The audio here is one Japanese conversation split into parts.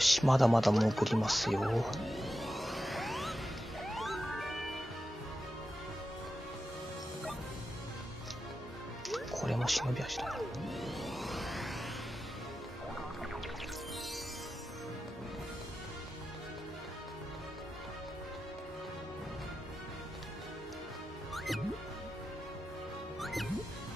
し、まだまだ潜りますよ。これも忍び足だな。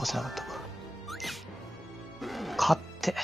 倒せなかったか。勝って。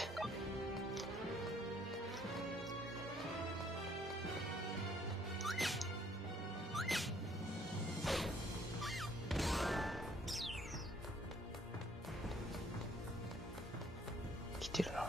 来てるな。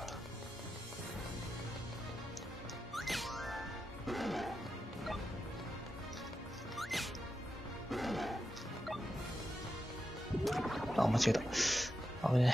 危ね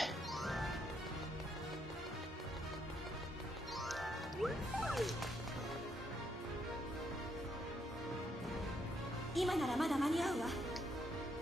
今ならまだ間に合うわ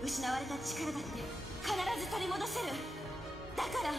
失われた力だって必ず取り戻せるだから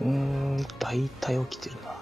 え。うーん、大体起きてるな。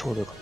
ちょうどよかっ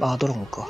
た。あ、ドラゴンか。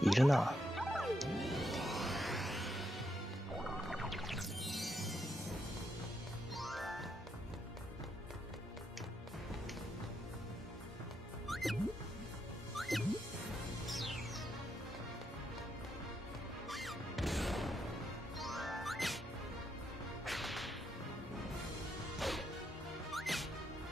いるな。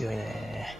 強いね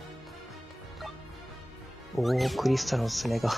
おお、クリスタルの爪が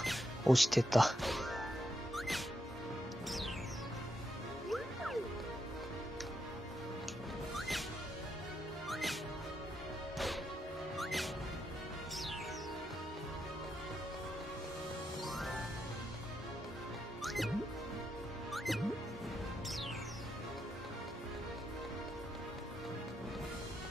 落ちてた。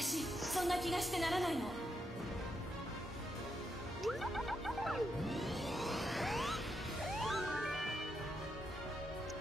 私そんな気がしてならない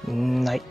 のんない。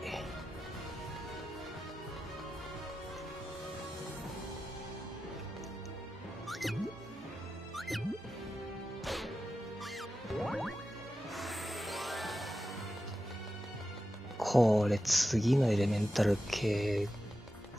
これ次のエレメンタル系、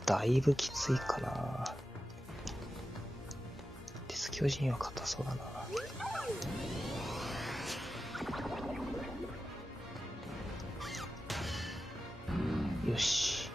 だいぶきついかな。巨人は硬そうだな。よし。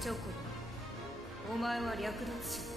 チョコお前は略奪者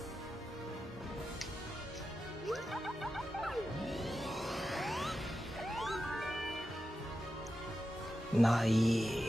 ない。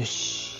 よし。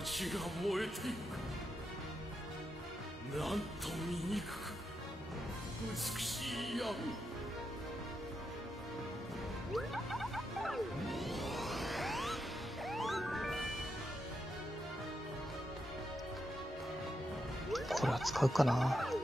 街が燃えていくなんと醜く美しい闇これは使うかな。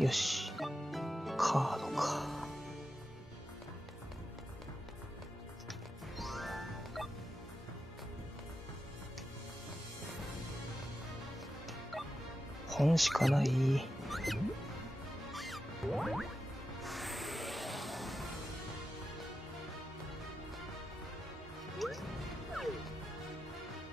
よし。カードか。本しかない。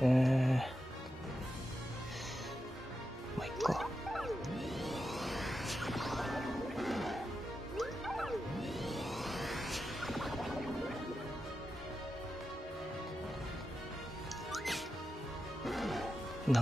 えー、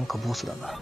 んかボスだな。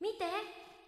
見て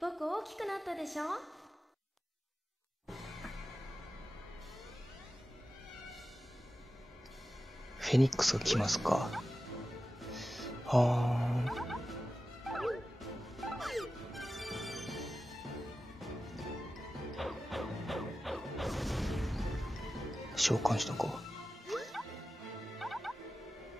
僕大きくなったでしょ？フェニックスが来ますか。はーん。召喚したか。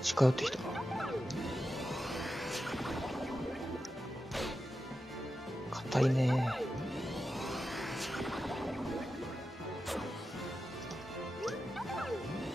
近寄ってきた。硬いね。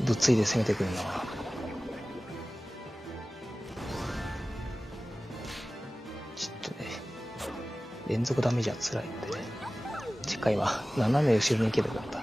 ぶっついで攻めてくるな。ちょっとね連続ダメージは辛いんで次回は斜め後ろに行けばよかった。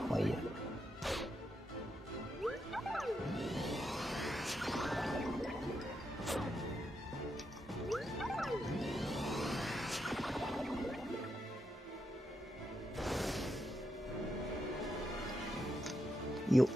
よ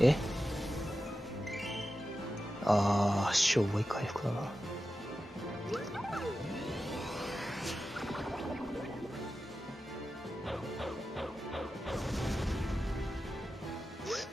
え？あー、しょぼい回復だな。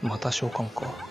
また召喚か。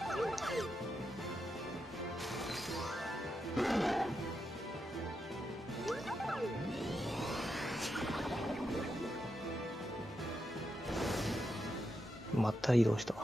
また移動した。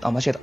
あ、間違えた。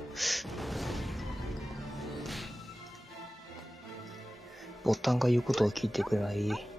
ボタンが言うことを聞いてくれない。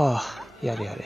はあ、やれやれ。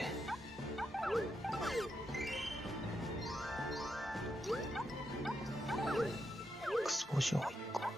クスポーション入っか。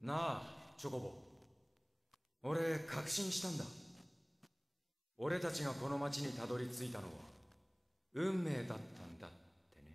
なあチョコボ俺確信したんだ俺たちがこの町にたどり着いたのは運命だったんだってね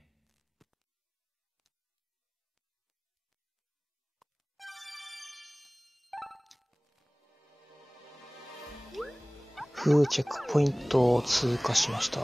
ふう、チェックポイントを通過しました。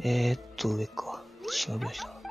えー、っと、上か。忍び出した。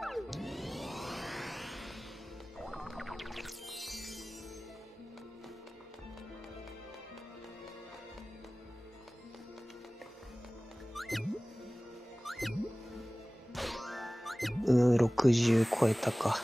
60超えたか。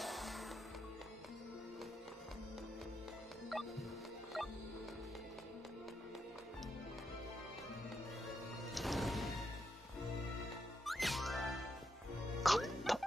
勝った。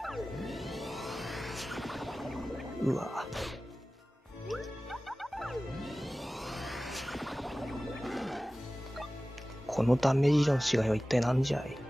うわ。このダメージの違いは一体何じゃい？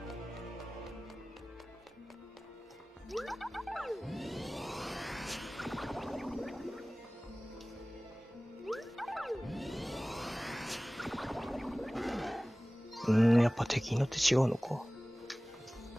うん、やっぱ敵によって違うのか。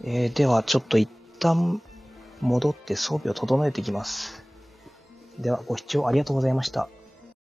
えー、ではちょっと一旦戻って装備を整えていきます。ではご視聴ありがとうございました。